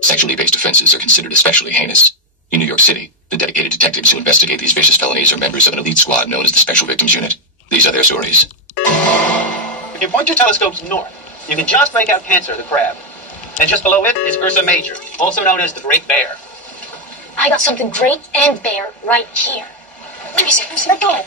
Sexually based offenses are considered especially heinous. In New York City, the dedicated detectives who investigate these vicious felonies are members of an elite squad known as the Special Victims Unit. These are their stories. If you point your telescopes north, you can just make out Cancer, the crab. And just below it is Ursa Major, also known as the Great Bear. I got something great and bare right here. Let me see. Let me go.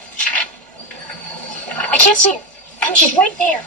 I can't see her. And she's right there.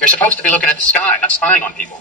You're supposed to be looking at the sky, not spying on people.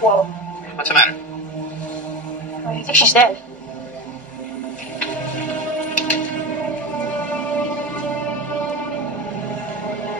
Whoa. What's the matter? I think she's dead.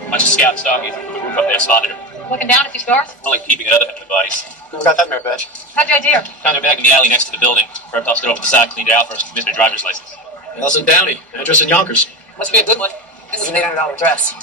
A bunch of scouts doggies from the roof up there spotted her. Looking down at these doors? Not like peeping at other heavy bodies. Who got that merit badge? How'd you idea? Found her back in the alley next to the building. Reptiles stood over the side, cleaned it out first, missed her driver's license. Allison Downey, address in Yonkers. Must be a good one. This is an $800 dress.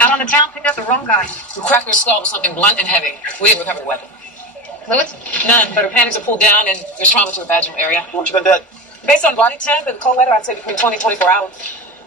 Out on the town, picked up the wrong guy. You cracked her skull with something blunt and heavy. We didn't recover the weapon. Fluids? None, but her panties are pulled down and there's trauma to her vaginal area. How long you been dead? Based on body temp and cold weather, I'd say between 20 and 24 hours.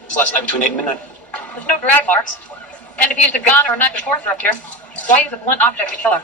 It's last night between 8 and midnight. There's no drag marks. And if you used a gun or a knife before up here, why use a blunt object to kill her?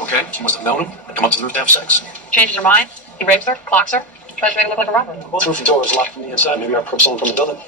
Okay, she must have known him and come up to the roof to have sex. Changes her mind, he rapes her, clocks her, tries to make it look like a robbery. Both roof doors locked from the inside. Maybe our perp someone from the building.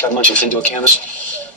Got munching into a canvas.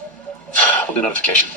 We'll do notification.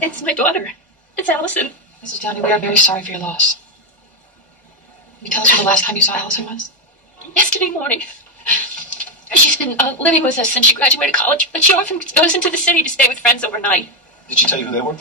It's my daughter. It's Allison. Mrs. Downey, we are very sorry for your loss. Can you tell us when the last time you saw Allison was? Yesterday morning. She's been uh, living with us since she graduated college, but she often goes into the city to stay with friends overnight. Did she tell you who they were?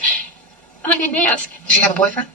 I didn't ask. Does she have a boyfriend?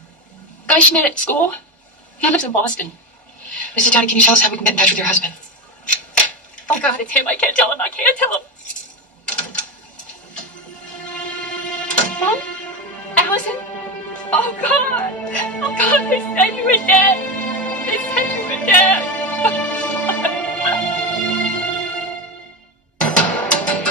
Guy she met at school. He lives in Boston. Mrs. Downey, can you tell us how we can get in touch with your husband? Oh God, it's him. I can't tell him. I can't tell him. Mom? Allison? Oh God! Oh God, they said you were dead!